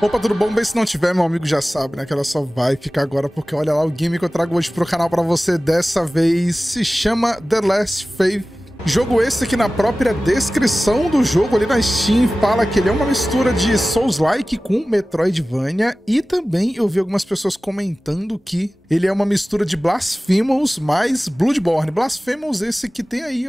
Opa, tudo bom? Bem, se não tiver, meu amigo já sabe, né? Que ela só vai ficar agora, porque olha lá o game que eu trago hoje pro canal pra você dessa vez. Se chama The Last Faith. Jogo esse que na própria descrição do jogo ali na Steam fala que ele é uma mistura de Souls-like com Metroidvania e também eu vi algumas pessoas comentando que ele é uma mistura de Blasphemous mais Bloodborne. Blasphemous esse que tem aí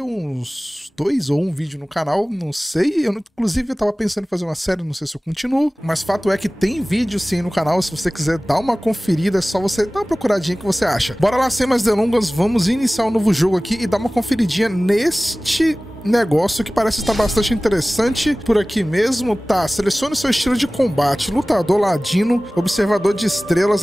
uns dois ou um vídeo no canal, não sei. Eu, inclusive, eu tava pensando em fazer uma série, não sei se eu continuo. Mas fato é que tem vídeo sim no canal. Se você quiser dar uma conferida, é só você dar uma procuradinha que você acha. Bora lá, sem mais delongas, vamos iniciar um novo jogo aqui e dar uma conferidinha neste negócio que parece estar bastante interessante por aqui mesmo. Tá, selecione seu estilo de combate. Lutador, ladino, observador de estrelas,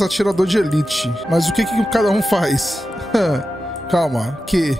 atirador de elite. Mas o que, que cada um faz? Calma, que...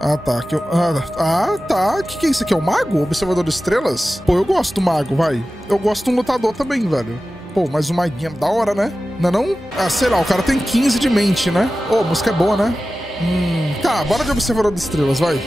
Ah, tá. Que eu... ah, tá. O que, que é isso aqui? É o mago? Observador de estrelas? Pô, eu gosto do mago, vai. Eu gosto do lutador também, velho. Pô, mas o maguinho é da hora, né? Não é não? Ah, sei lá, o cara tem 15 de mente, né? Ô, oh, música é boa, né? Hum, tá, bora de observador de estrelas, vai.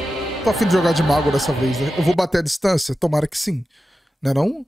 Tô afim de jogar de mago dessa vez, né? Eu vou bater a distância? Tomara que sim. Não é não?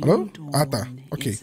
Alô? Ah, tá. Ok.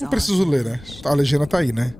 Não preciso ler, né? A legenda tá aí, né?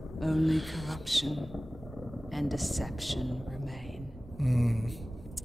Hum.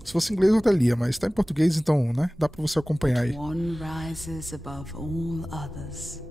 Se fosse inglês eu até lia, mas tá em português, então, né? Dá pra você acompanhar aí. One rises above all others,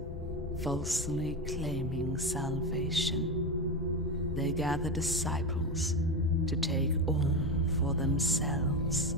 falsely claiming salvation. They gather disciples to take all for themselves.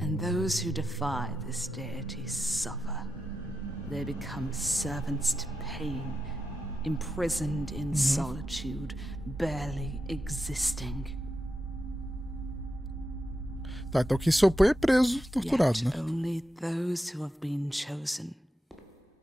And those who defy this deity suffer. They become servants to pain, imprisoned in mm -hmm. solitude, barely existing. Tá, então quem se opõe é preso, torturado, né? Only those who have been chosen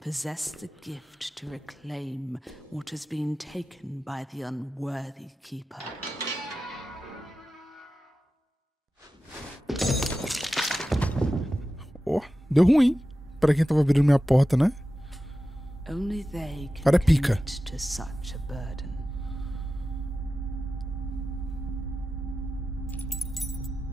possess the gift to reclaim what has been taken by the unworthy keeper. Oh, deu ruim para quem tava abrindo minha porta, né? Cara, é pica.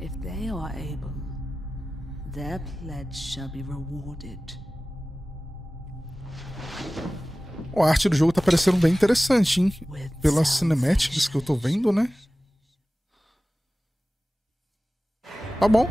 If they are able, their pledge shall be rewarded. A arte do jogo tá parecendo bem interessante, hein? Pelas cinematics que eu tô vendo, né? Tá bom.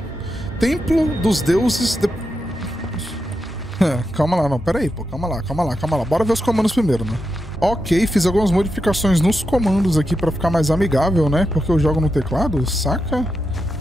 Templo dos Deuses... De... calma lá, não. Pera aí, pô. Calma lá, calma lá, calma lá. Bora ver os comandos primeiro, né? Ok, fiz algumas modificações nos comandos aqui pra ficar mais amigável, né? Porque eu jogo no teclado, saca?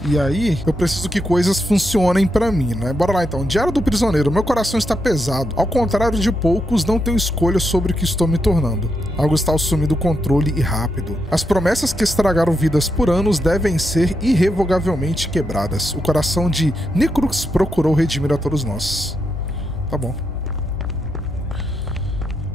E aí, eu preciso que coisas funcionem para mim, né? Bora lá então. Diário do prisioneiro. Meu coração está pesado. Ao contrário de poucos, não tenho escolha sobre o que estou me tornando. Algo está assumindo controle e rápido. As promessas que estragaram vidas por anos devem ser irrevogavelmente quebradas. O coração de Necrux procurou redimir a todos nós. Tá bom.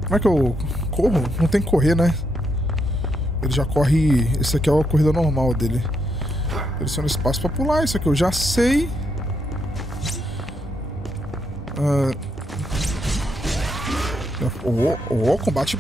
Como é que eu corro? Não tem que correr, né? Ele já corre... Esse aqui é a corrida normal dele. Seleciona espaço pra pular. Isso aqui eu já sei. Uh... Oh, oh, combate...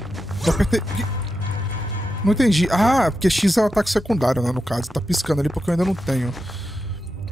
Não entendi. Ah, porque X é o ataque secundário, né, no caso. Tá piscando ali porque eu ainda não tenho.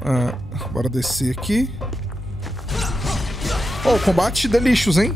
Uh, bora descer aqui. Oh, combate delicious, hein?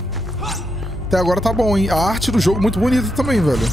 Até agora tá bom, hein? A arte do jogo muito bonita também, velho.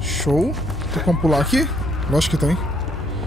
Show. Tem como pular aqui? Lógico que tem.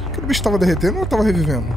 Aquele bicho tava derretendo ou tava revivendo?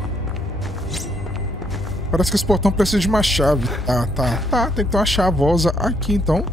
Parece que esse portão precisa de uma chave. Ah, tá. Tá, tem que ter uma chavosa aqui, então.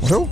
Morreu?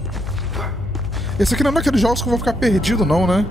Esse aqui não é daqueles jogos que eu vou ficar perdido, não, né?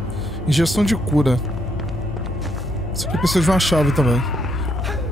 Injeção de cura. Esse aqui precisa de uma chave também.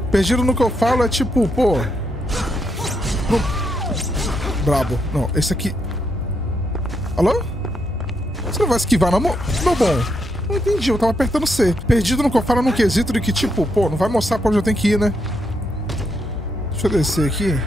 Perdido no que eu falo é tipo, pô... Brabo. Não, esse aqui... Alô? Você não vai esquivar, não, meu bom? Não entendi, eu tava apertando C. Perdido no que eu falo num quesito de que, tipo, pô, não vai mostrar pra onde eu tenho que ir, né? Deixa eu descer aqui.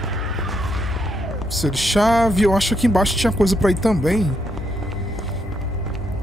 Ser chave. Eu acho que aqui embaixo tinha coisa pra ir também.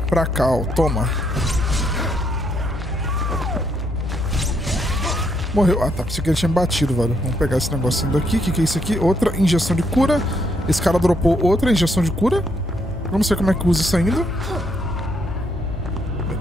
Pra cá, ó. Toma. Morreu. Ah, tá. Pensei que ele tinha batido, velho. Vamos pegar esse negocinho daqui. O que, que é isso aqui? Outra injeção de cura. Esse cara dropou outra injeção de cura. Vamos ver como é que usa isso ainda.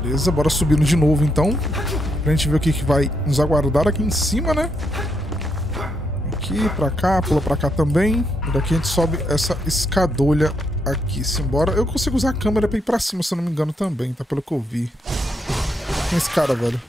Beleza, bora subindo de novo então. Pra gente ver o que, que vai nos aguardar aqui em cima, né? Aqui, pra cá, pula pra cá também. E daqui a gente sobe essa escadolha aqui. Simbora. Eu consigo usar a câmera pra ir pra cima, se eu não me engano também, tá? Pelo que eu vi. Quem é esse cara, velho?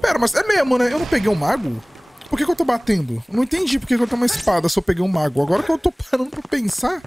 Pera, mas é mesmo, né? Eu não peguei um mago? Por que, que eu tô batendo? não entendi por que, que eu tenho uma espada se eu peguei um mago. Agora que eu tô parando pra pensar.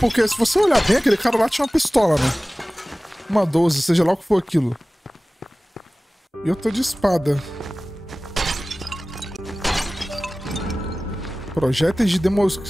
Porque se você olhar bem, aquele cara lá tinha uma pistola, né? Uma 12, seja lá o que for aquilo. E eu tô de espada. Projéteis de demos...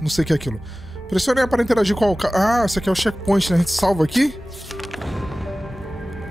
Não sei o que é aquilo. Pressione para interagir com o... Ah, esse aqui é o checkpoint, né? A gente salva aqui.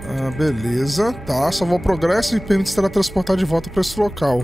Ah, beleza. Tá, salvou o progresso e permite ser transportado de volta para esse local.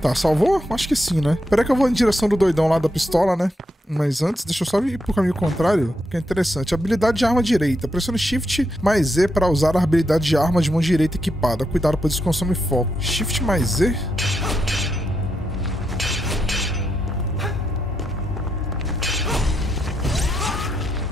Tá, salvou? Acho que sim, né? Peraí que eu vou em direção do doidão lá da pistola, né? Mas antes, deixa eu só ir pro caminho contrário, que é interessante. Habilidade de arma direita. Pressione Shift mais Z para usar a habilidade de arma de mão direita equipada. Cuidado, pois isso consome foco. Shift mais Z?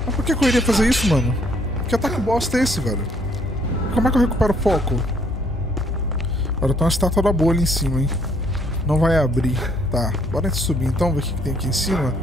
Mas por que, eu iria fazer isso, mano? Que ataque bosta é esse, velho? Como é que eu recupero foco? Agora tem uma estátua da bolha em cima, hein? Não vai abrir. Tá, bora subir então, ver o que, tem aqui em cima.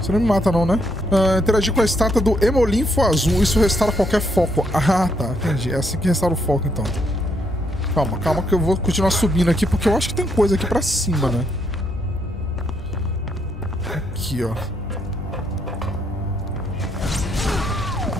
Você não me mata não, né? Uh, interagir com a estátua do hemolinfo azul. Isso restaura qualquer foco. Ah, tá. Entendi. É assim que restaura o foco, então. Calma, calma que eu vou continuar subindo aqui, porque eu acho que tem coisa aqui pra cima, né? Aqui, ó.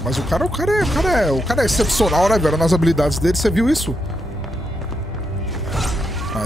Mas o cara, o cara é, o cara é, o cara é excepcional, né, velho? Nas habilidades dele. Você viu isso?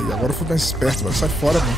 Aí, agora eu fui mais esperto, velho. Sai fora, mano.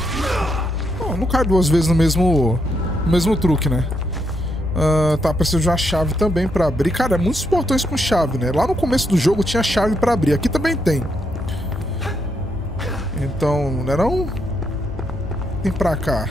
Não, não cai duas vezes no mesmo, no mesmo truque, né? Uh, tá, preciso de uma chave também pra abrir. Cara, é muitos portões com chave, né? Lá no começo do jogo tinha chave pra abrir. Aqui também tem. Então, não é não? Tem pra cá.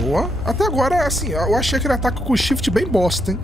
Boa. Até agora, assim, eu achei aquele ataque com shift bem bosta, hein?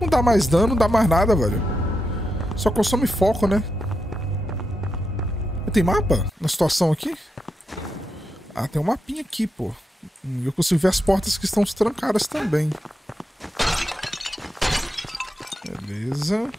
Não dá mais dano, não dá mais nada, velho. Só consome foco, né? Tem mapa na situação aqui? Ah, tem um mapinha aqui, pô. Eu consigo ver as portas que estão trancadas também. Beleza.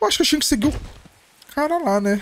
Eu acho que eu tinha que seguir o cara lá, né?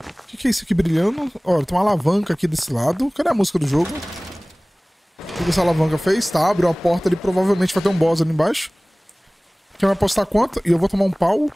O que, que é isso aqui brilhando? Olha, tem uma alavanca aqui desse lado. Cadê a música do jogo? O que essa alavanca fez? Tá, abriu a porta ali. Provavelmente vai ter um boss ali embaixo. Quem vai apostar quanto? E eu vou tomar um pau.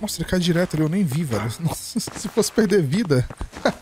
Nossa, ele cai direto ali, eu nem vi, velho. Nossa, se fosse perder vida.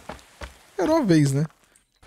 Era uma vez, né?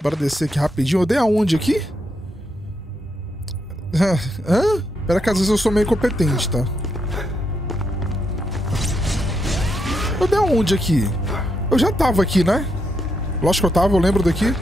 Bora descer aqui rapidinho. Eu dei aonde aqui? Hã? Pera que às vezes eu sou meio competente, tá? Eu dei aonde aqui? Eu já tava aqui, né? Lógico que eu tava, eu lembro daqui.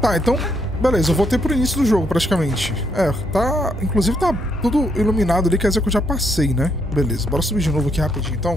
Tá, então Beleza, eu voltei pro início do jogo, praticamente. É, tá... Inclusive tá tudo iluminado ali, quer dizer que eu já passei, né? Beleza, bora subir de novo aqui rapidinho, então.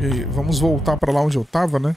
E vamos voltar pra lá onde eu tava, né?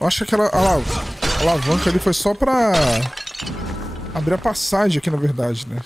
Eu acho que aquela alavanca ali foi só pra... Abrir a passagem aqui, na verdade, né?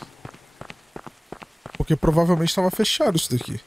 Porque provavelmente tava fechado isso daqui.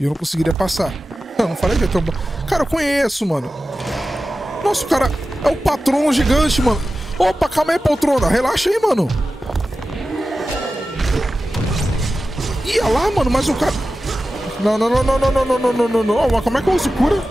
E eu não conseguiria passar. Eu não falei que ia ter um... Cara, eu conheço, mano. Nossa, o cara é o patrono gigante, mano. Opa, calma aí, poltrona. Relaxa aí, mano. Ia lá, mano, mas o cara... Não, não, não, não, não, não, não, não, não, não, como é que eu uso cura?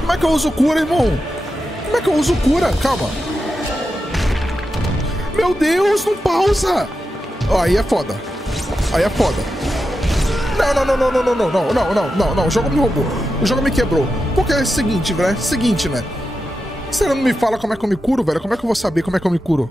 Como é que eu uso cura, irmão? Como é que eu uso cura? Calma. Meu Deus, não pausa. Ó, aí é foda. Aí é foda. Não, não, não, não, não, não, não, não, não, não, não, não. O jogo me roubou. O jogo me quebrou. Porque é o seguinte, velho. Seguinte, né? Você não me fala como é que eu me curo, velho? Como é que eu vou saber como é que eu me curo?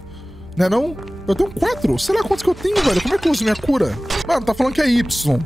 Né não? Eu tenho quatro. Sei lá quantos que eu tenho, velho. Como é que eu uso minha cura? Mano, tá falando que é Y.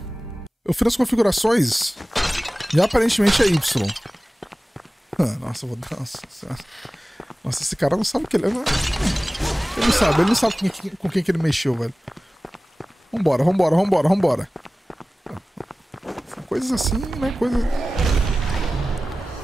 Eu fiz as configurações e aparentemente é Y. Ah, nossa, vou... Nossa, nossa, esse cara não sabe o que ele é, né? Ele não sabe, ele não sabe com quem, com quem que ele mexeu, velho. Vambora, vambora, vambora, vambora. Coisas assim, né? Coisas...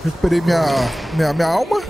Recuperei minha, minha, minha alma.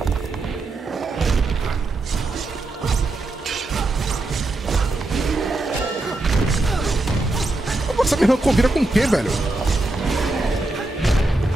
me arrancou vira com o quê, velho?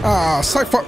Ah, sai fora.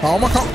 Calma, calma.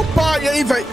Opa, e aí, velho?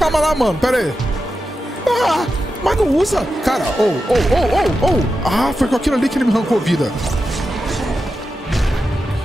Calma lá, mano, pera aí. Ah, mas não usa. Cara, oh, oh, oh, oh, oh. Ah, foi com aquilo ali que ele me arrancou vida.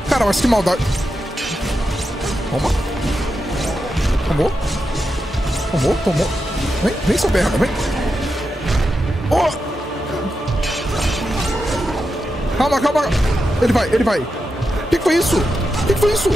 Cara, mas que maldade. Toma. Tomou. Tomou, tomou. Vem, vem, seu berra, vem. Oh. Calma, calma. Ele vai, ele vai. O que, que foi isso? O que, que foi isso?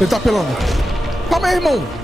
Ele tá apelando. Calma aí, irmão.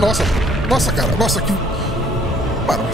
Nossa, nossa, cara. Nossa, que... Mano,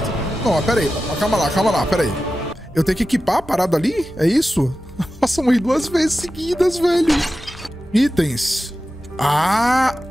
não, pera aí. Calma lá, calma lá, pera aí. Eu tenho que equipar a parada ali? É isso? Nossa, morri duas vezes seguidas, velho. Itens. Ah!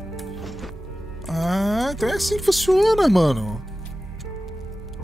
Ah, então é assim que funciona, mano.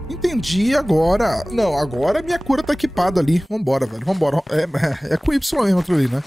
Entendi agora. Não, agora minha cura tá equipada ali. Vambora, velho. Vambora. É, é, é com Y mesmo aquilo ali, né?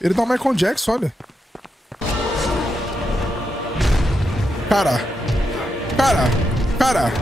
Ele dá o Michael Jackson, olha. Cara. Cara. Cara.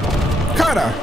Cara.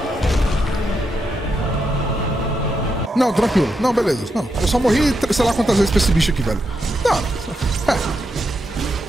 Não, tranquilo. Não, beleza. Não, eu só morri sei lá quantas vezes pra esse bicho aqui, velho. Não.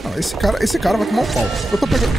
Não, esse cara, esse cara vai tomar um pau. Eu tô pegando...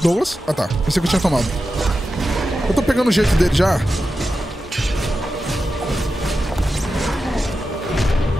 Douglas? Ah, tá. Pensei que eu tinha tomado. Eu tô pegando o jeito dele já.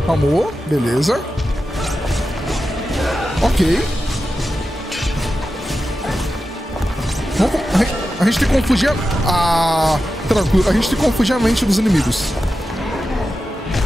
Calmou. Beleza. Ok. A gente tem que confundir a... Ah, tranquilo. A gente tem que confundir a mente dos inimigos.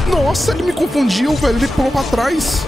Nossa, ele me confundiu, velho. Ele pulou pra trás.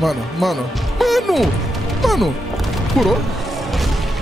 Mano, mano. Mano! Mano! Curou?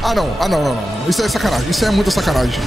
Ah, não. Ah, não, não, não. Isso é sacanagem. Isso é muita sacanagem.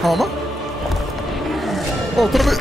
Calma. Oh, vez...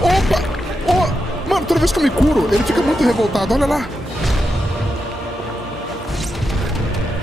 Opa! Oh! Mano, toda vez que eu me curo, ele fica muito revoltado. Olha lá.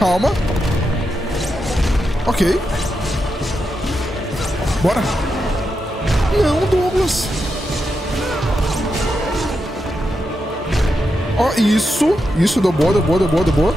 Calma. Ok. Bora. Não, Douglas. Ó, oh, isso. Isso, deu boa, deu boa, deu boa, deu boa.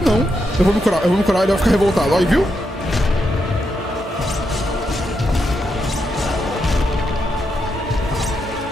não. Não. Eu vou me curar, eu vou me curar, ele vai ficar revoltado. Aí, viu?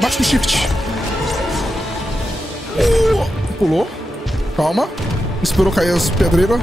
Bate no shift. Pulou. Calma. Esperou cair as pedreiras.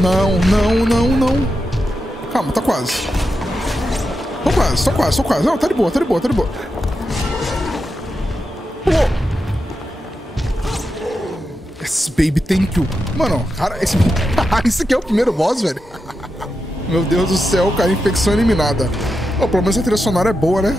Não, não, não, não. Calma, tá quase. Tô quase, tô quase, tô quase. Não, tá de boa, tá de boa, tá de boa. Pulou. Yes, baby, thank you. Mano, cara, esse... esse aqui é o primeiro boss, velho. Meu Deus do céu, cara, infecção eliminada. Oh, pelo menos a trilha sonora é boa, né?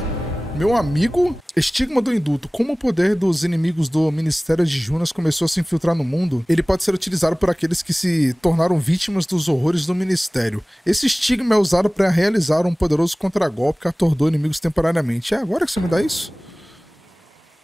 Meu amigo, estigma do induto. Como o poder dos inimigos do Ministério de Junas começou a se infiltrar no mundo, ele pode ser utilizado por aqueles que se tornaram vítimas dos horrores do Ministério. Esse estigma é usado para realizar um poderoso contragolpe que atordou inimigos temporariamente. É agora que você me dá isso?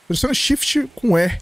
Pressione Shift com E.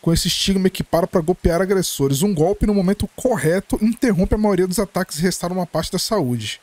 Com esse estigma equipado para golpear agressores. Um golpe no momento correto interrompe a maioria dos ataques e restaura uma parte da saúde.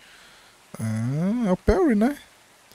Ah, é o parry, né?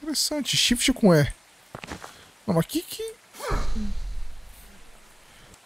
Interessante. Shift com E. Não, mas que que...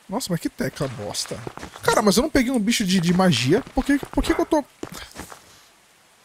Nossa, mas que tecla bosta. Cara, mas eu não peguei um bicho de, de magia. Por que, por que, que eu tô...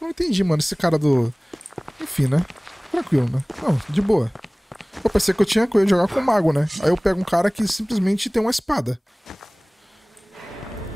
Não entendi, mano, esse cara do... Enfim, né? Tranquilo, né? Não, de boa. Eu pensei que eu tinha que jogar com mago, né? Aí eu pego um cara que simplesmente tem uma espada.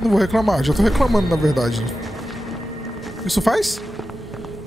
Não vou reclamar, já tô reclamando, na verdade. Isso faz?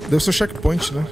Deve ser o checkpoint, né?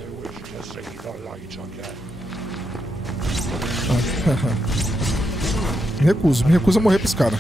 Me recuso, me recuso a morrer pra esse cara.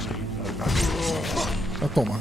Vai tomar.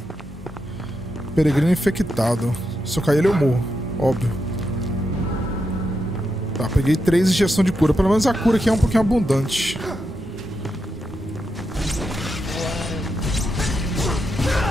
Peregrino infectado. Se eu cair ele eu morro, óbvio. Tá, peguei três injeções de cura. Pelo menos a cura aqui é um pouquinho abundante.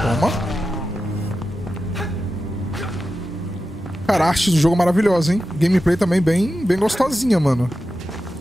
Toma. Cara, a arte do jogo é maravilhosa, hein? Gameplay também bem, bem gostosinha, mano.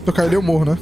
Se eu cair ele eu morro, né?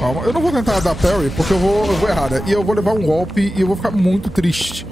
Calma, eu não vou tentar dar parry porque eu vou, eu vou errar, né? E eu vou levar um golpe e eu vou ficar muito triste.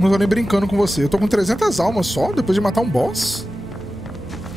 Não tô nem brincando com você. Eu tô com 300 almas só depois de matar um boss.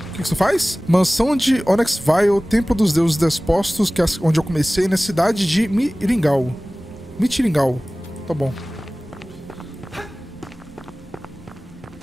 O que, que isso faz? Mansão de Onyx Vile, Templo dos Deuses Despostos, que é onde eu comecei, na cidade de Miringal. Mitiringal. Tá bom.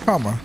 Calma.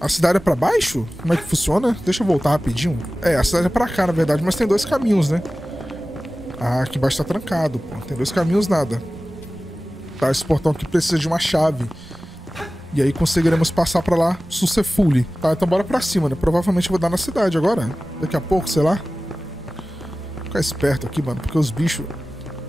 A cidade é pra baixo? Como é que funciona? Deixa eu voltar rapidinho. É, a cidade é pra cá, na verdade, mas tem dois caminhos, né? Ah, aqui embaixo tá trancado, pô. Tem dois caminhos, nada. Tá, esse portão aqui precisa de uma chave. E aí conseguiremos passar pra lá sucefully. Tá, então bora pra cima, né? Provavelmente eu vou dar na cidade agora. Daqui a pouco, sei lá. Vou ficar esperto aqui, mano, porque os bichos...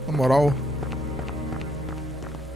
Na moral...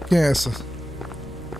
Quem é essa?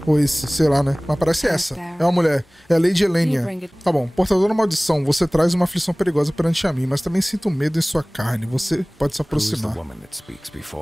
Ou esse, sei lá, né? Mas parece essa. É uma mulher. É a Lady Elenia. Tá bom. Portador da maldição, você traz uma aflição perigosa perante a mim, mas também sinto medo em sua carne. Você pode se aproximar.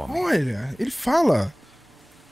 Olha, ele fala.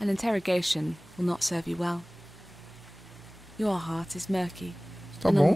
An interrogation will not serve you well. Your heart is murky. Tá bom.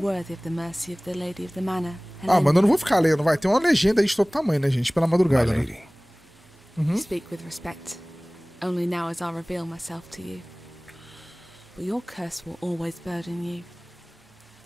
Ah, mas eu não vou ficar lendo, vai. Tem uma legenda aí de todo tamanho, né, gente? Pela madrugada, né? Uhum. Speak with respect. Only now as I reveal myself to you. But your curse will always burden you.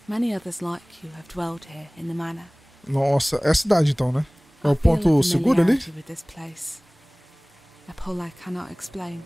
Many others like you have dwelled here in the manor. Nossa, é a cidade então, né? É o ponto seguro ali? With this place. A pull I cannot explain.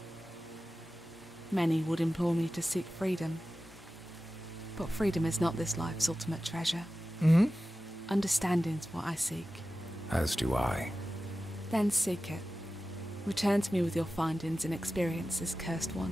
Many would implore me to seek freedom. But freedom is not this life's ultimate treasure. Mm -hmm. Understanding's what I seek. As do I. Then seek it. Return to me with your findings and experiences, cursed one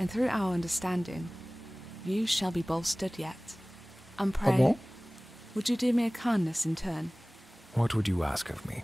and through our understanding, you shall be bolstered yet. And pray, bon? would you do me a kindness in turn? What would you ask of me?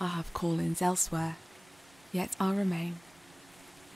I have callings elsewhere, yet I remain.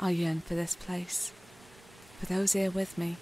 I yearn for this place, for those here with me.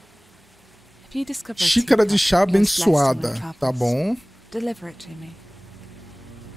If you discover Xícara de chá abençoada, tá bom? Deliver it to me.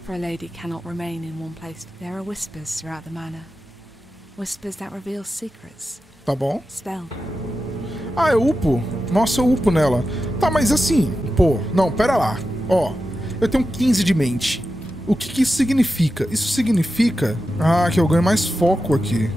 For a lady cannot remain in one place. There are whispers throughout the manor, whispers that reveal secrets, Tá bom. Ah, eu upo. Nossa, eu upo nela. Tá, mas assim, pô, não, pera lá. Ó, eu tenho 15 de mente. O que, que isso significa? Isso significa... Ah, que eu ganho mais foco aqui.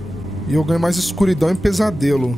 E eu ganho mais escuridão e pesadelo.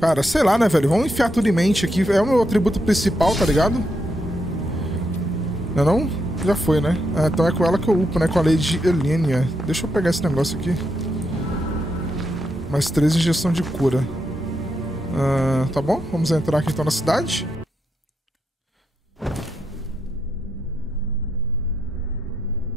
Cara, sei lá, né, velho? Vamos enfiar tudo em mente aqui. É o meu atributo principal, tá ligado? Não é não? Já foi, né? Ah, então é com ela que eu upo, né? Com a Lady Elenia. Deixa eu pegar esse negócio aqui. Mais três injeção de cura. Uh, tá bom, vamos entrar aqui então na cidade.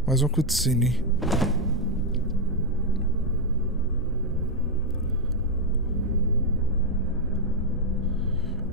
Mais um cutscene.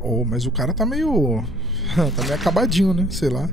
Oh, mas o cara tá meio... tá meio acabadinho, né? Sei lá.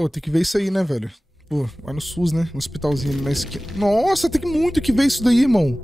Oh, tem que ver isso aí, né, velho? Pô, vai no SUS, né? No hospitalzinho ali na esquina. Nossa, tem muito que ver isso daí, irmão.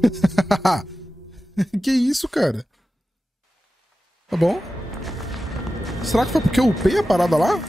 que isso, cara? Tá bom. Será que foi porque eu upei a parada lá?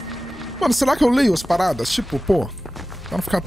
Mano, será que eu leio as paradas? Tipo, pô, pra não ficar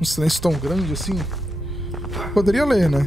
um silêncio tão grande assim. Poderia ler, né?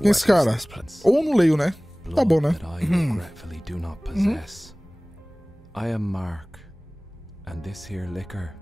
Quem é esse cara? Ou não leio, né? Tá bom, né? Uhum. Uhum. I am Mark. And this here liquor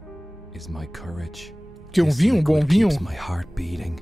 is my courage. Que um vinho, bom vinho. my heart beating.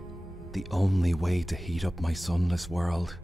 The only way to heat up my sunless world.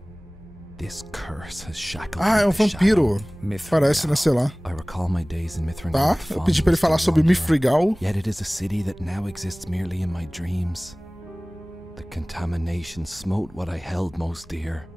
This curse has shackled ah, é um vampiro. Parece, né? Sei lá. I recall my days in Tá, eu pedi pra ele falar sobre Mithrigal. Yet it is a city that now exists merely in my dreams. The contamination smote what I held most dear.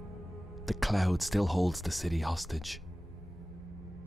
The cloud still holds the city hostage.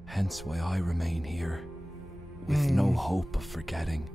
Hence why I remain here. With mm. no hope of forgetting.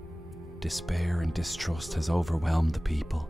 Despair and distrust has overwhelmed the people.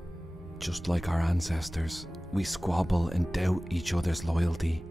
Just like our ancestors, we squabble and doubt each other's loyalty.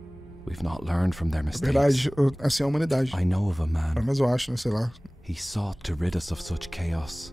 We've not learned from their mistakes. Verdade, assim é a humanidade. I know of a man. Mas eu acho, né, sei lá. He sought to rid us of such chaos.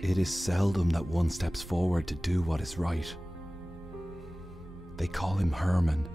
It is seldom that one steps forward to do what is right. They call him Herman,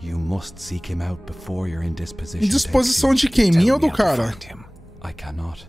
You must seek him out before your indisposition. Indisposição de quem? Minha ou do cara? I cannot.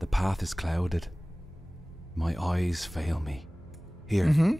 The path is clouded. My eyes fail me. Here. Uhum.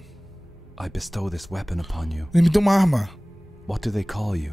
I bestow this weapon upon you. Ele me deu uma arma. What do they call you?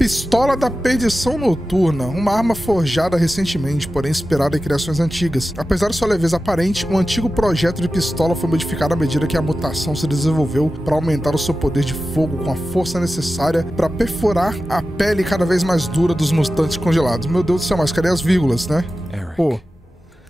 Pistola da Perdição Noturna, uma arma forjada recentemente, porém inspirada em criações antigas. Apesar de sua leveza aparente, o antigo projeto de pistola foi modificado à medida que a mutação se desenvolveu para aumentar o seu poder de fogo com a força necessária para perfurar a pele cada vez mais dura dos mutantes congelados. Meu Deus do céu, mas cadê as vírgulas, né? Eric. Pô.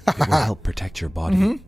it will help protect your body.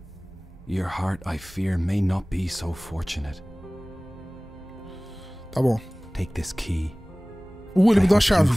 Your heart, I fear, may not be so fortunate. Tá bom. Take this key. Uh, ele me deu chave.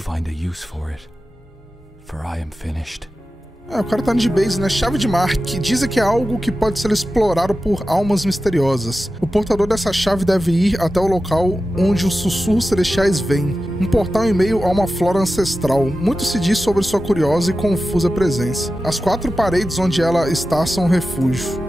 a am finished. É, o cara tá de base, né? Chave de Mark. Dizem que é algo que pode ser explorado por almas misteriosas. O portador dessa chave deve ir até o local onde os sussurros celestiais vêm. Um portal em meio a uma flora ancestral. Muito se diz sobre sua curiosa e confusa presença. As quatro paredes onde ela está são um refúgio.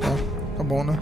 Tá, tá bom, né?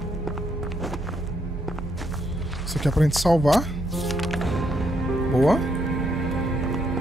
Isso aqui é pra gente salvar. Boa.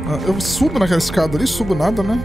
Ah, eu subo naquela escada ali, subo nada, né?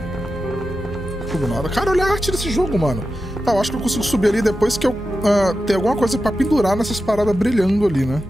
Subo nada. Cara, olha a arte desse jogo, mano. Tá, eu acho que eu consigo subir ali depois que eu ah, ter alguma coisa pra pendurar nessas paradas brilhando ali, né?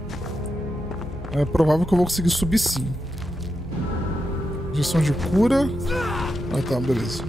É provável que eu vou conseguir subir sim. Gestão de cura. Ah, tá, beleza.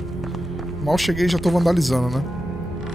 Mal cheguei e já tô vandalizando, né?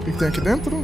O que, que tem aqui dentro?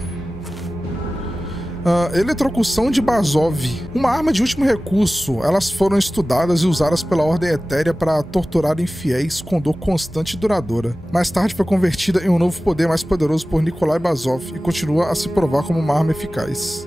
Ah, eletrocução de Bazov. Uma arma de último recurso. Elas foram estudadas e usadas pela Ordem Etérea para torturar infiéis com dor constante e duradoura. Mais tarde foi convertida em um novo poder mais poderoso por Nikolai Bazov e continua a se provar como uma arma eficaz.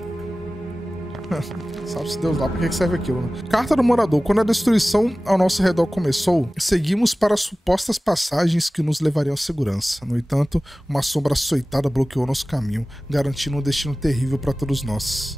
Sabe-se Deus lá que que serve aquilo, né? Carta do morador. Quando a destruição ao nosso redor começou, seguimos para supostas passagens que nos levariam à segurança. No entanto, uma sombra açoitada bloqueou nosso caminho, garantindo um destino terrível para todos nós.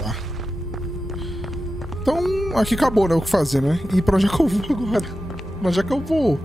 Tá. Então, aqui acabou, né? O que fazer, né? E pra onde é que eu vou agora? Pra onde é que eu vou?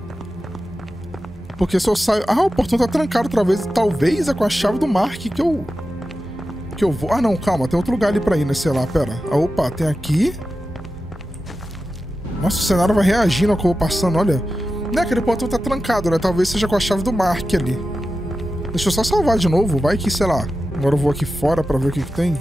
Porque se eu saio. Ah, o portão tá trancado outra vez. Talvez é com a chave do Mark que eu que eu vou. Ah, não, calma, tem outro lugar ali pra ir, né? Sei lá, pera. Ah, opa, tem aqui. Nossa, o cenário vai reagindo ao que eu vou passando, olha. Né, aquele portão tá trancado, né? Talvez seja com a chave do Mark ali. Deixa eu só salvar de novo, vai que, sei lá. Agora eu vou aqui fora pra ver o que, que tem.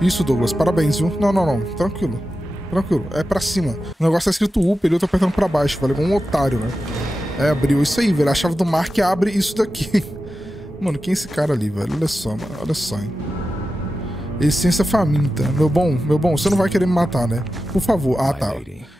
Isso, Douglas, parabéns, viu? Não, não, não, tranquilo. Tranquilo, é pra cima. O negócio tá escrito up ali, eu tô apertando pra baixo, velho, igual um otário, né? É, abriu isso aí, velho. A chave do Mark abre isso daqui. Mano, quem é esse cara ali, velho? Olha só, mano. Olha só, hein. Essência faminta. Meu bom, meu bom, você não vai querer me matar, né? Por favor. Ah, tá.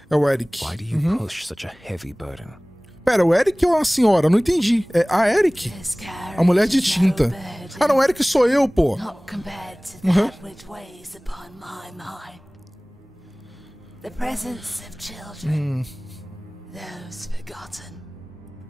É o Eric. why do you push such a heavy burden? Pera, o Eric ou a senhora? Não entendi. É a Eric? A mulher de tinta. Ah, não, o Eric sou eu, pô. Those forgotten,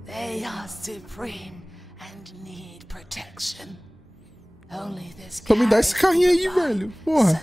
they are supreme Então me dá esse carrinho aí, velho. Porra.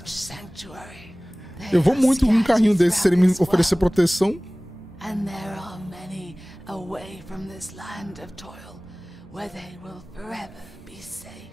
Eu vou muito com um carrinho desse se ele me oferecer proteção. And there are many away from this land of toil, where they will forever be safe.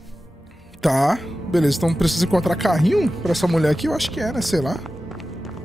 Tá, beleza. Então preciso encontrar carrinho pra essa mulher aqui? Eu acho que é, né? Sei lá.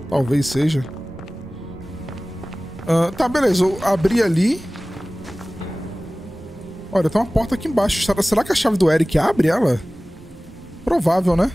Talvez seja. Ah, tá, beleza. Eu abri ali. Olha, tem uma porta aqui embaixo. Será- que a chave do Eric abre ela? Provável, né?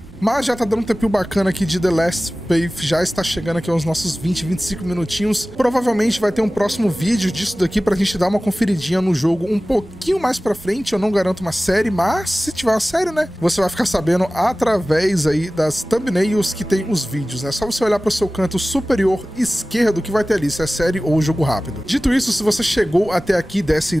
Mas já tá dando um tempinho bacana aqui de The Last Faith. Já está chegando aqui aos nossos 20, 25 minutinhos. Provavelmente vai ter um próximo vídeo disso daqui pra gente dar uma conferidinha no jogo um pouquinho mais pra frente. Eu não garanto uma série, mas se tiver uma série, né? Você vai ficar sabendo através aí das thumbnails que tem os vídeos, né? Só você olhar pro seu canto superior esquerdo que vai ter ali se é série ou jogo rápido. Dito isso, se você chegou até aqui, desce e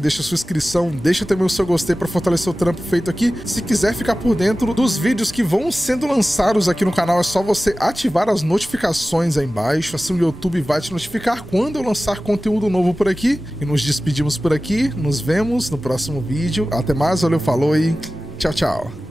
deixa sua inscrição, deixa também o seu gostei pra fortalecer o trampo feito aqui. Se quiser ficar por dentro dos vídeos que vão sendo lançados aqui no canal, é só você ativar as notificações aí embaixo, assim o YouTube vai te notificar quando eu lançar conteúdo novo por aqui. E nos despedimos por aqui, nos vemos no próximo vídeo. Até mais, valeu, falou e tchau, tchau.